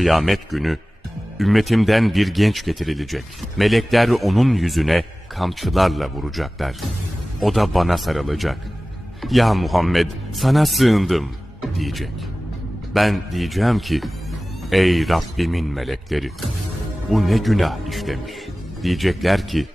Kıyamet günü ümmetimden bir genç getirilecek. Melekler onun yüzüne kamçılarla vuracaklar. O da bana sarılacak. Ya Muhammed sana sığındım diyecek. Ben diyeceğim ki ey Rabbimin melekleri bu ne günah işlemiş. Diyecekler ki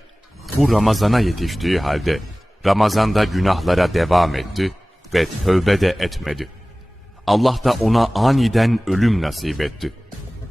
bu Ramazana yetiştiği halde Ramazanda günahlara devam etti ve tövbe de etmedi. Allah da ona aniden ölüm nasip etti.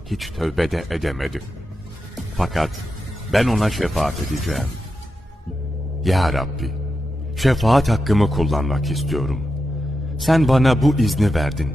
Hiç tövbe de edemedi. Fakat ben ona şefaat edeceğim. Ya Rabbi, şefaat hakkımı kullanmak istiyorum. Sen bana bu izni verdin.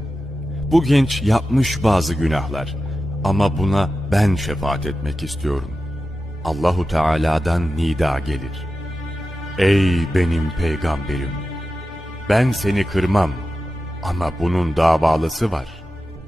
Bu genç yapmış bazı günahlar ama buna ben şefaat etmek istiyorum. Allahu Teala'dan nida gelir. Ey benim peygamberim! Ben seni kırmam ama bunun davalısı var.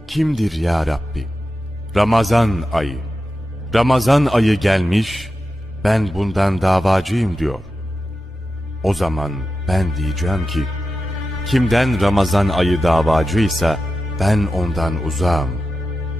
Kimdir ya Rabbi? Ramazan ayı. Ramazan ayı gelmiş, ben bundan davacıyım diyor. O zaman ben diyeceğim ki, kimden Ramazan ayı davacıysa ben ondan uzağım.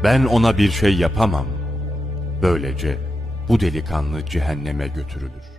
Ben ona bir şey yapamam. Böylece bu delikanlı cehenneme götürülür.